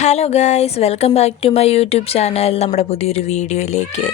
Hello guys welcome back to my YouTube channel നമ്മുടെ പുതിയൊരു വീഡിയോയിലേക്ക്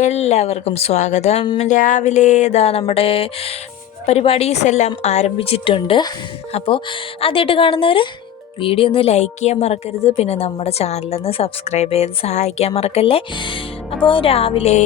എല്ലാവർക്കും സ്വാഗതം. രാവിലെ ഇതാ നമ്മുടെ പരിപാടീസ് എല്ലാം ആരംഭിച്ചിട്ടുണ്ട്. അപ്പോൾ ആദ്യമായിട്ട് കാണുന്നവർ വീഡിയോ ഒന്ന് ലൈക്ക് ചെയ്യാൻ മറക്കരുത്. പിന്നെ നമ്മുടെ ചാനലൊന്ന് സബ്സ്ക്രൈബ് ചെയ്ത് സഹായിക്കാൻ മറക്കല്ലേ? അപ്പോൾ രാവിലെ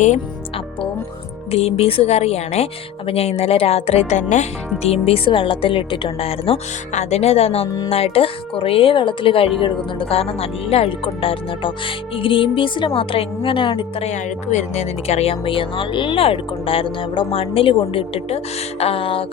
ഗ്രീൻ പീസ് കറിയാണേ. അപ്പോൾ ഞാൻ ഇന്നലെ രാത്രി തന്നെ ഗ്രീൻ പീസ് വെള്ളത്തിലിട്ടിട്ടുണ്ടായിരുന്നു. അതിനെ നന്നായിട്ട് കുറേ വെള്ളത്തിൽ കഴുകിയെടുക്കുന്നുണ്ട്. കാരണം നല്ല അഴുക്കുണ്ടായിരുന്നു കേട്ടോ. ഈ ഗ്രീൻ പീസിൽ മാത്രം എങ്ങനെയാണ് ഇത്രയും അഴുക്ക് വരുന്നതെന്ന് എനിക്കറിയാൻ വയ്യ. നല്ല അഴുക്കുണ്ടായിരുന്നു. ഇവിടെ മണ്ണിൽ കൊണ്ടിട്ടിട്ട്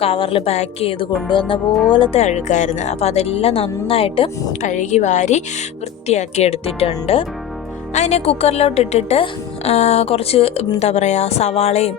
കവറിൽ പാക്ക് ചെയ്ത് കൊണ്ടുവന്ന പോലത്തെ അഴുക്കായിരുന്നു. അപ്പോൾ അതെല്ലാം നന്നായിട്ട് കഴുകി വാരി വൃത്തിയാക്കി എടുത്തിട്ടുണ്ട്. അതിനെ കുക്കറിലോട്ട് ഇട്ടിട്ട് കുറച്ച് എന്താ പറയുക സവാളയും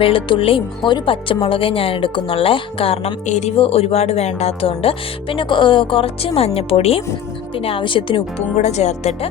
വെളുത്തുള്ളിയും ഒരു പച്ചമുളകേ ഞാൻ എടുക്കുന്നുള്ളേ. കാരണം എരിവ് ഒരുപാട് വേണ്ടാത്തതുകൊണ്ട്. പിന്നെ കുറച്ച് മഞ്ഞൾപ്പൊടിയും പിന്നെ ആവശ്യത്തിന് ഉപ്പും കൂടെ ചേർത്തിട്ട്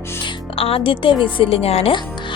ആദ്യത്തെ വിസിൽ ഞാൻ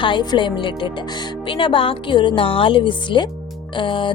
ഹൈ ഫ്ലെയിമിലിട്ടിട്ട് പിന്നെ ബാക്കി ഒരു നാല് വിസിൽ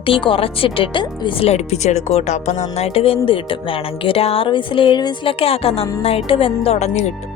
തീ കുറച്ചിട്ടിട്ട് വിസിലടുപ്പിച്ചെടുക്കും കേട്ടോ. അപ്പോൾ നന്നായിട്ട് വെന്ത് കിട്ടും. വേണമെങ്കിൽ ഒരു ആറ് വിസിൽ ഏഴ് വിസിലൊക്കെ ആക്കാം. നന്നായിട്ട് വെന്തുടഞ്ഞ് കിട്ടും.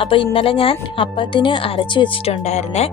അപ്പോൾ ഇന്നലെ ഞാൻ അപ്പത്തിന് അരച്ച് വെച്ചിട്ടുണ്ടായിരുന്നേ.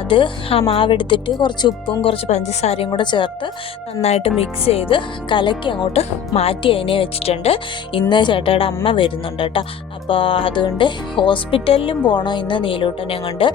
അത് ആ മാവെടുത്തിട്ട് കുറച്ച് ഉപ്പും കുറച്ച് പഞ്ചസാരയും കൂടെ ചേർത്ത് നന്നായിട്ട് മിക്സ് ചെയ്ത് കലക്കി അങ്ങോട്ട് മാറ്റി അതിനെ വെച്ചിട്ടുണ്ട്. ഇന്ന് ചേട്ടയുടെ അമ്മ വരുന്നുണ്ട് കേട്ടോ. അപ്പോൾ അതുകൊണ്ട് ഹോസ്പിറ്റലിലും പോകണോ ഇന്ന് നീലൂട്ടനെ കൊണ്ട്.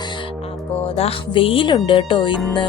അപ്പോൾ അതാ വെയിലുണ്ട് കേട്ടോ ഇന്ന്.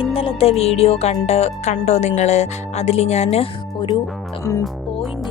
ഇന്നലത്തെ വീഡിയോ കണ്ട് കണ്ടോ നിങ്ങൾ അതിൽ ഞാൻ ഒരു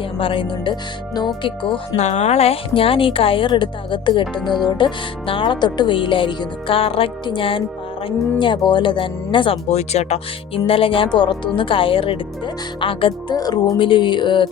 ഞാൻ പറയുന്നുണ്ട്. നോക്കിക്കോ നാളെ ഞാൻ ഈ കയറെടുത്ത് അകത്ത് കെട്ടുന്നതുകൊണ്ട് നാളെ തൊട്ട് വെയിലായിരിക്കുന്നു. കറക്റ്റ് ഞാൻ പറഞ്ഞ പോലെ തന്നെ സംഭവിച്ചു കേട്ടോ. ഇന്നലെ ഞാൻ പുറത്തുനിന്ന് കയറെടുത്ത് അകത്ത് റൂമിൽ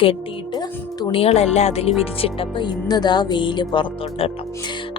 കെട്ടിയിട്ട് തുണികളെല്ലാം അതിൽ വിരിച്ചിട്ടപ്പോൾ ഇന്നിതാ വെയിൽ പുറത്തുണ്ട് കേട്ടോ.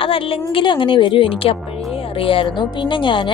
അതല്ലെങ്കിലും അങ്ങനെ വരും എനിക്ക് അപ്പോഴേ അറിയായിരുന്നു. പിന്നെ ഞാൻ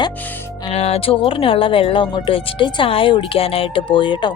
ചോറിനുള്ള വെള്ളം അങ്ങോട്ട് വെച്ചിട്ട് ചായ കുടിക്കാനായിട്ട് പോയി കേട്ടോ.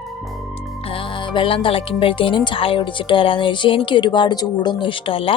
വെള്ളം തിളയ്ക്കുമ്പോഴത്തേനും ചായ കുടിച്ചിട്ട് വരാമെന്ന് ചോദിച്ചു എനിക്ക് ഒരുപാട് ചൂടൊന്നും ഇഷ്ടമല്ല.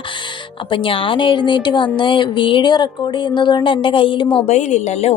അപ്പം ഞാൻ എഴുന്നേറ്റ് വന്ന് വീഡിയോ റെക്കോർഡ് ചെയ്യുന്നതുകൊണ്ട് എന്റെ കയ്യിൽ മൊബൈലില്ലല്ലോ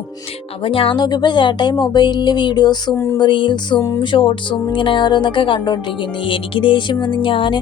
അപ്പോൾ ഞാൻ നോക്കിയപ്പോൾ ചേട്ടായി മൊബൈലിൽ വീഡിയോസും റീൽസും ഷോർട്സും ഇങ്ങനെ ഓരോന്നൊക്കെ കണ്ടുകൊണ്ടിരിക്കുന്നു. എനിക്ക് ദേഷ്യം വന്ന് ഞാൻ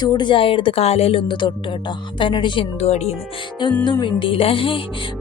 ചൂട് ചായ എടുത്ത് കാലയിലൊന്ന് തൊട്ട് കേട്ടോ. അപ്പം എന്നോട് ചിന്തു അടിയുന്നു ഞാൻ ഒന്നും മിണ്ടിയില്ല.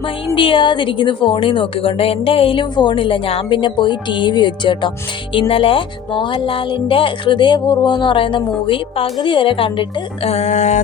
മൈൻഡ് ചെയ്യാതിരിക്കുന്നു ഫോണിൽ നോക്കിക്കൊണ്ട്. എന്റെ കയ്യിലും ഫോണില്ല. ഞാൻ പിന്നെ പോയി ടി വി വെച്ചു കേട്ടോ. ഇന്നലെ മോഹൻലാലിന്റെ ഹൃദയപൂർവം എന്ന് പറയുന്ന മൂവി പകുതി വരെ കണ്ടിട്ട്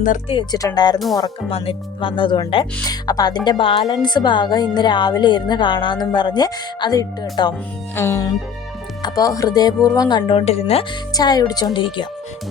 നിർത്തി വെച്ചിട്ടുണ്ടായിരുന്നു ഉറക്കം വന്നി വന്നതുകൊണ്ട്. അപ്പം അതിന്റെ ബാലൻസ് ഭാഗം ഇന്ന് രാവിലെ ഇരുന്ന് കാണാമെന്നും പറഞ്ഞ് അത് ഇട്ട് കേട്ടോ. അപ്പോൾ ഹൃദയപൂർവം കണ്ടുകൊണ്ടിരുന്ന് ചായ കുടിച്ചുകൊണ്ടിരിക്കുക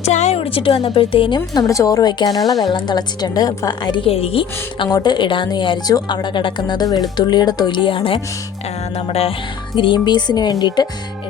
ചായ കുടിച്ചിട്ട് വന്നപ്പോഴത്തേനും നമ്മുടെ ചോറ് വയ്ക്കാനുള്ള വെള്ളം തിളച്ചിട്ടുണ്ട്. അപ്പോൾ അരി കഴുകി അങ്ങോട്ട് ഇടാമെന്ന് വിചാരിച്ചു. അവിടെ കിടക്കുന്നത് വെളുത്തുള്ളിയുടെ തൊലിയാണ്. നമ്മുടെ ഗ്രീൻ പീസിന് വേണ്ടിയിട്ട്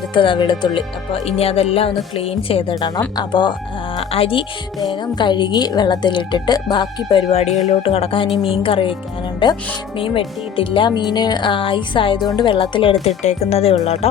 എടുത്തതാണ് വെളുത്തുള്ളി. അപ്പോൾ ഇനി അതെല്ലാം ഒന്ന് ക്ലീൻ ചെയ്തിടണം. അപ്പോൾ അരി വേഗം കഴുകി വെള്ളത്തിലിട്ടിട്ട് ബാക്കി പരിപാടികളിലോട്ട് കിടക്കാൻ ഇനി മീൻ കറി വയ്ക്കാനുണ്ട് മീൻ വെട്ടിയിട്ടില്ല. മീൻ ഐസ് ആയതുകൊണ്ട് വെള്ളത്തിലെടുത്തിട്ടേക്കുന്നതേ ഉള്ളൂ കേട്ടോ.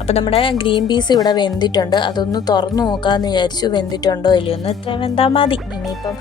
അപ്പോൾ നമ്മുടെ ഗ്രീൻ പീസ് ഇവിടെ വെന്തിട്ടുണ്ട്. അതൊന്ന് തുറന്ന് നോക്കാമെന്ന് വിചാരിച്ചു വെന്തിട്ടുണ്ടോ ഇല്ലയോ എന്ന് ഇത്ര വെന്താൽ മതി. ഇനിയിപ്പം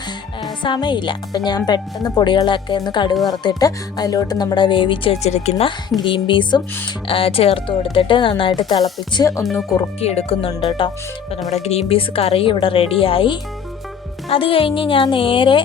സമയമില്ല. അപ്പം ഞാൻ പെട്ടെന്ന് പൊടികളൊക്കെ ഒന്ന് കടുക് വറുത്തിട്ട് അതിലോട്ട് നമ്മുടെ വേവിച്ച് വെച്ചിരിക്കുന്ന ഗ്രീൻ പീസും ചേർത്ത് കൊടുത്തിട്ട് നന്നായിട്ട് തിളപ്പിച്ച് ഒന്ന് കുറുക്കി എടുക്കുന്നുണ്ട് കേട്ടോ. അപ്പോൾ നമ്മുടെ ഗ്രീൻ പീസ് കറി ഇവിടെ റെഡിയായി. അത് കഴിഞ്ഞ് ഞാൻ നേരെ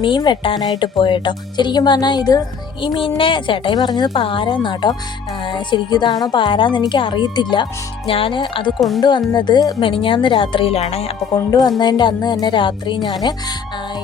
മീൻ വെട്ടാനായിട്ട് പോയേട്ടോ ശരിക്കും പറഞ്ഞാൽ ഇത് ഈ മീനിനെ ചേട്ടായി പറഞ്ഞത് പാരാന്നാ കേട്ടോ. ശരിക്കും ഇതാണോ പാരാന്ന് എനിക്ക് അറിയത്തില്ല ഞാൻ അത് കൊണ്ടുവന്നത് മെനിഞ്ഞാന്ന് രാത്രിയിലാണ്. അപ്പോൾ കൊണ്ടുവന്നതിന്റെ അന്ന് തന്നെ രാത്രി ഞാൻ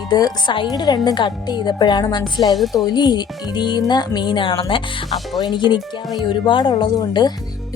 ഇത് സൈഡ് രണ്ടും കട്ട് ചെയ്തപ്പോഴാണ് മനസ്സിലായത് തൊലി ഇരിയുന്ന മീനാണെന്ന്. അപ്പോൾ എനിക്ക് നിൽക്കാൻ വയ്യ. ഒരുപാടുള്ളത് കൊണ്ട്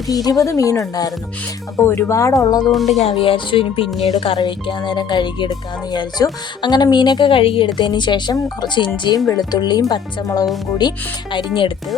ഒരു ഇരുപത് മീനുണ്ടായിരുന്നു. അപ്പോൾ ഒരുപാടുള്ളത് കൊണ്ട് ഞാൻ വിചാരിച്ചു ഇനി പിന്നീട് കറി വയ്ക്കാൻ നേരം കഴുകിയെടുക്കാമെന്ന് വിചാരിച്ചു. അങ്ങനെ മീനൊക്കെ കഴുകിയെടുത്തതിന് ശേഷം കുറച്ച് ഇഞ്ചിയും വെളുത്തുള്ളിയും പച്ചമുളകും കൂടി അരിഞ്ഞെടുത്തു.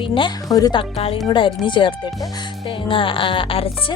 പിന്നെ ഒരു തക്കാളിയും കൂടെ അരിഞ്ഞ് ചേർത്തിട്ട് തേങ്ങ അരച്ച്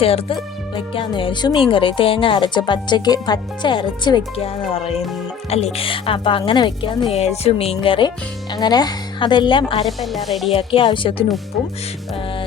ചേർത്ത് വെക്കാമെന്ന് വിചാരിച്ചു. മീൻകറി തേങ്ങ അരച്ച് പച്ചക്ക് പച്ച അരച്ച് വെക്കാന്ന് പറയുന്നു അല്ലേ? അപ്പോൾ അങ്ങനെ വെക്കാമെന്ന് വിചാരിച്ചു മീൻകറി. അങ്ങനെ അതെല്ലാം അരപ്പെല്ലാം റെഡിയാക്കി ആവശ്യത്തിന് ഉപ്പും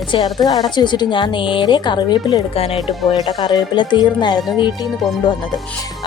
ചേർത്ത് അടച്ചു വെച്ചിട്ട് ഞാൻ നേരെ കറിവേപ്പില എടുക്കാനായിട്ട് പോയിട്ടോ. കറിവേപ്പില തീർന്നായിരുന്നു വീട്ടിൽ നിന്ന് കൊണ്ടുവന്നത്.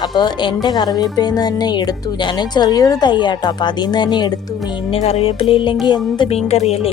അപ്പോൾ എന്റെ കറിവേപ്പിൽ നിന്ന് തന്നെ എടുത്തു. ഞാൻ ചെറിയൊരു തൈയാട്ടോ. അപ്പോൾ അതിൽ നിന്ന് തന്നെ എടുത്തു. മീനിന് കറിവേപ്പില ഇല്ലെങ്കിൽ എന്ത് മീൻ കറിയല്ലേ?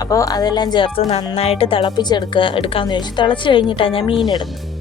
അപ്പോൾ അതെല്ലാം ചേർത്ത് നന്നായിട്ട് തിളപ്പിച്ചെടുക്കുക എടുക്കാമെന്ന് ചോദിച്ചു തിളച്ച് കഴിഞ്ഞിട്ടാണ് ഞാൻ മീൻ ഇടുന്നത്.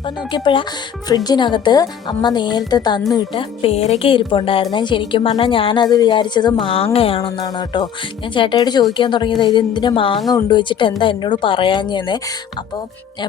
അപ്പം നോക്കിയപ്പോഴാ ഫ്രിഡ്ജിനകത്ത് അമ്മ നേരത്തെ തന്നിട്ട് പേരയ്ക്ക ഇരിപ്പുണ്ടായിരുന്നേ. ശരിക്കും പറഞ്ഞാൽ ഞാനത് വിചാരിച്ചത് മാങ്ങയാണെന്നാണ് കേട്ടോ. ഞാൻ ചേട്ടയോട് ചോദിക്കാൻ തുടങ്ങിയത് ഇത് എന്തിനാ മാങ്ങ കൊണ്ടുവച്ചിട്ട് എന്താ എന്നോട് പറയാഞ്ഞെന്ന്? അപ്പോൾ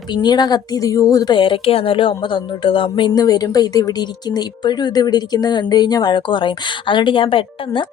പിന്നീട് ആ കത്തി ഇത് യോ ഇത് പേരയ്ക്കയാണല്ലോ അമ്മ തന്നിട്ടത്. അമ്മ ഇന്ന് വരുമ്പോൾ ഇത് ഇവിടെ ഇരിക്കുന്ന ഇപ്പോഴും ഇത് ഇവിടെ ഇരിക്കുന്നത് കണ്ടു കഴിഞ്ഞാൽ വഴക്ക് പറയും. അതുകൊണ്ട് ഞാൻ പെട്ടെന്ന്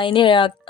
അതിനെ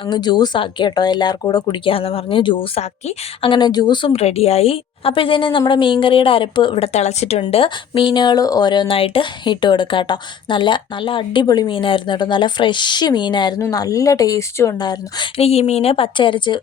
അങ്ങ് ജ്യൂസാക്കി കേട്ടോ എല്ലാവർക്കും കൂടെ കുടിക്കാമെന്ന് പറഞ്ഞ് ജ്യൂസാക്കി. അങ്ങനെ ജ്യൂസും റെഡിയായി അപ്പോൾ ഇതിന് നമ്മുടെ മീൻകറിയുടെ അരപ്പ് ഇവിടെ തിളച്ചിട്ടുണ്ട്. മീനുകൾ ഓരോന്നായിട്ട് ഇട്ട് കൊടുക്കാം കേട്ടോ. നല്ല നല്ല അടിപൊളി മീനായിരുന്നു കേട്ടോ. നല്ല ഫ്രഷ് മീനായിരുന്നു. നല്ല ടേസ്റ്റും ഉണ്ടായിരുന്നു. എനിക്ക് ഈ മീൻ പച്ചരച്ച്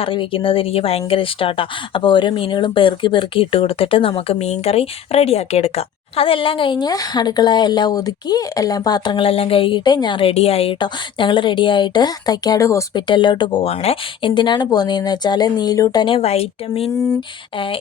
കറി വയ്ക്കുന്നത് എനിക്ക് ഭയങ്കര ഇഷ്ടമാണ് കേട്ടോ. അപ്പോൾ ഓരോ മീനുകളും പെറുക്കി പെറുക്കി ഇട്ട് കൊടുത്തിട്ട് നമുക്ക് മീൻ കറി റെഡിയാക്കി എടുക്കാം. അതെല്ലാം കഴിഞ്ഞ് അടുക്കള എല്ലാം ഒതുക്കി എല്ലാം പാത്രങ്ങളെല്ലാം കഴുകിയിട്ട് ഞാൻ റെഡിയായി കേട്ടോ ഞങ്ങൾ റെഡിയായിട്ട് തൈക്കാട് ഹോസ്പിറ്റലിലോട്ട് പോവുകയാണേ എന്തിനാണ് പോകുന്നതെന്ന് വെച്ചാൽ നീലൂട്ടനെ വൈറ്റമിൻ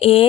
എ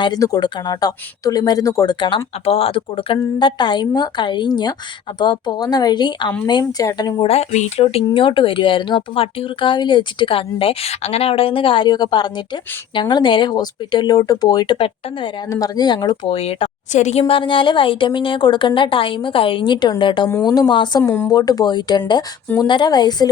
മരുന്ന് കൊടുക്കണം കേട്ടോ തുള്ളിമരുന്ന് കൊടുക്കണം. അപ്പോൾ അത് കൊടുക്കേണ്ട ടൈം കഴിഞ്ഞ് അപ്പോൾ പോകുന്ന വഴി അമ്മയും ചേട്ടനും കൂടെ വീട്ടിലോട്ട് ഇങ്ങോട്ട് വരുമായിരുന്നു അപ്പോൾ വട്ടിയൂർക്കാവിൽ വെച്ചിട്ട് കണ്ടേ. അങ്ങനെ അവിടെ നിന്ന് കാര്യമൊക്കെ പറഞ്ഞിട്ട് ഞങ്ങൾ നേരെ ഹോസ്പിറ്റലിലോട്ട് പോയിട്ട് പെട്ടെന്ന് വരാമെന്ന് പറഞ്ഞ് ഞങ്ങൾ പോയി കേട്ടോ ശരിക്കും പറഞ്ഞാൽ വൈറ്റമിന് കൊടുക്കേണ്ട ടൈം കഴിഞ്ഞിട്ടുണ്ട് കേട്ടോ. മൂന്ന് മാസം മുമ്പോട്ട് പോയിട്ടുണ്ട്. മൂന്നര വയസ്സിൽ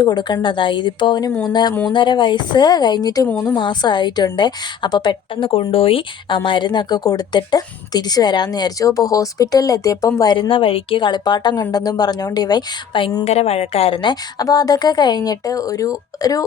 കൊടുക്കേണ്ടതായി. ഇതിപ്പോൾ അവന് മൂന്ന് മൂന്നര വയസ്സ് കഴിഞ്ഞിട്ട് മൂന്ന് മാസം ആയിട്ടുണ്ട്. അപ്പോൾ പെട്ടെന്ന് കൊണ്ടുപോയി മരുന്നൊക്കെ കൊടുത്തിട്ട് തിരിച്ചു വരാമെന്ന് വിചാരിച്ചു. അപ്പോൾ ഹോസ്പിറ്റലിൽ എത്തിയപ്പം വരുന്ന വഴിക്ക് കളിപ്പാട്ടം കണ്ടെന്നും പറഞ്ഞുകൊണ്ട് ഇവൻ ഭയങ്കര വഴക്കായിരുന്നേ. അപ്പോൾ അതൊക്കെ കഴിഞ്ഞിട്ട് ഒരു ഒരു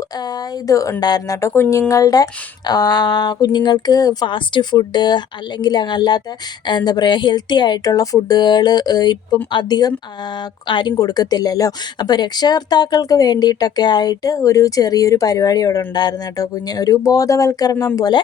ഇത് ഉണ്ടായിരുന്നു കേട്ടോ. കുഞ്ഞുങ്ങളുടെ കുഞ്ഞുങ്ങൾക്ക് ഫാസ്റ്റ് ഫുഡ് അല്ലെങ്കിൽ അല്ലാത്ത എന്താ പറയുക ഹെൽത്തി ആയിട്ടുള്ള ഫുഡുകൾ ഇപ്പം അധികം ആരും കൊടുക്കത്തില്ലല്ലോ. അപ്പോൾ രക്ഷകർത്താക്കൾക്ക് വേണ്ടിയിട്ടൊക്കെ ആയിട്ട് ഒരു ചെറിയൊരു പരിപാടി അവിടെ ഉണ്ടായിരുന്നു കേട്ടോ കുഞ്ഞ്. ഒരു ബോധവൽക്കരണം പോലെ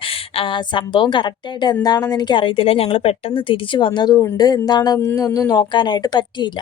സംഭവം കറക്റ്റായിട്ട് എന്താണെന്ന് എനിക്ക് അറിയത്തില്ല. ഞങ്ങൾ പെട്ടെന്ന് തിരിച്ചു വന്നതുകൊണ്ട് എന്താണെന്നൊന്നും നോക്കാനായിട്ട് പറ്റിയില്ല.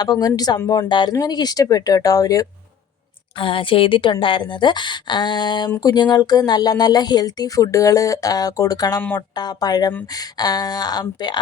അപ്പോൾ അങ്ങനൊരു സംഭവം ഉണ്ടായിരുന്നു. എനിക്ക് ഇഷ്ടപ്പെട്ടു കേട്ടോ അവർ ചെയ്തിട്ടുണ്ടായിരുന്നത്. കുഞ്ഞുങ്ങൾക്ക് നല്ല നല്ല ഹെൽത്തി ഫുഡുകൾ കൊടുക്കണം. മുട്ട പഴം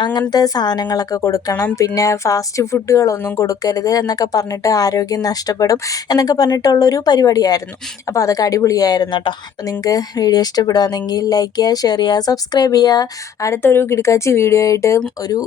അങ്ങനത്തെ സാധനങ്ങളൊക്കെ കൊടുക്കണം. പിന്നെ ഫാസ്റ്റ് ഫുഡുകളൊന്നും കൊടുക്കരുത് എന്നൊക്കെ പറഞ്ഞിട്ട് ആരോഗ്യം നഷ്ടപ്പെടും എന്നൊക്കെ പറഞ്ഞിട്ടുള്ളൊരു പരിപാടിയായിരുന്നു. അപ്പോൾ അതൊക്കെ അടിപൊളിയായിരുന്നു കേട്ടോ. അപ്പോൾ നിങ്ങൾക്ക് വീഡിയോ ഇഷ്ടപ്പെടുകയാണെങ്കിൽ ലൈക്ക് ചെയ്യുക ഷെയർ ചെയ്യുക സബ്സ്ക്രൈബ് ചെയ്യുക. അടുത്തൊരു കിടക്കാച്ചി വീഡിയോ ആയിട്ട് ഒരു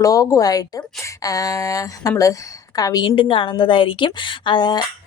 വ്ളോഗുമായിട്ട് നമ്മൾ വീണ്ടും കാണുന്നതായിരിക്കും.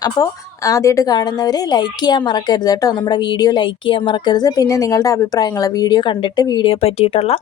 അപ്പോൾ ആദ്യമായിട്ട് കാണുന്നവർ ലൈക്ക് ചെയ്യാൻ മറക്കരുത് കേട്ടോ. നമ്മുടെ വീഡിയോ ലൈക്ക് ചെയ്യാൻ മറക്കരുത്. പിന്നെ നിങ്ങളുടെ അഭിപ്രായങ്ങൾ വീഡിയോ കണ്ടിട്ട് വീഡിയോ പറ്റിയിട്ടുള്ള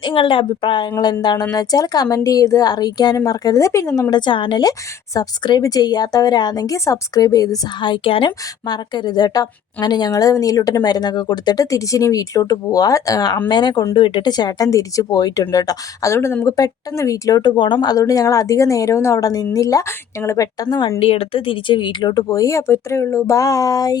നിങ്ങളുടെ അഭിപ്രായങ്ങൾ എന്താണെന്ന് വെച്ചാൽ കമന്റ് ചെയ്ത് അറിയിക്കാനും മറക്കരുത്. പിന്നെ നമ്മുടെ ചാനൽ സബ്സ്ക്രൈബ് ചെയ്യാത്തവരാണെങ്കിൽ സബ്സ്ക്രൈബ് ചെയ്ത് സഹായിക്കാനും മറക്കരുത് കേട്ടോ. അങ്ങനെ ഞങ്ങൾ നീലോട്ടിന് മരുന്നൊക്കെ കൊടുത്തിട്ട് തിരിച്ചിനി വീട്ടിലോട്ട് പോവാ. അമ്മേനെ കൊണ്ടുവിട്ടിട്ട് ചേട്ടൻ തിരിച്ച് പോയിട്ടുണ്ട് കേട്ടോ. അതുകൊണ്ട് നമുക്ക് പെട്ടെന്ന് വീട്ടിലോട്ട് പോകണം അതുകൊണ്ട് ഞങ്ങൾ അധിക നേരമൊന്നും അവിടെ നിന്നില്ല. ഞങ്ങൾ പെട്ടെന്ന് വണ്ടിയെടുത്ത് തിരിച്ച് വീട്ടിലോട്ട് പോയി. അപ്പോൾ ഇത്രയേ ഉള്ളൂ. ബായ്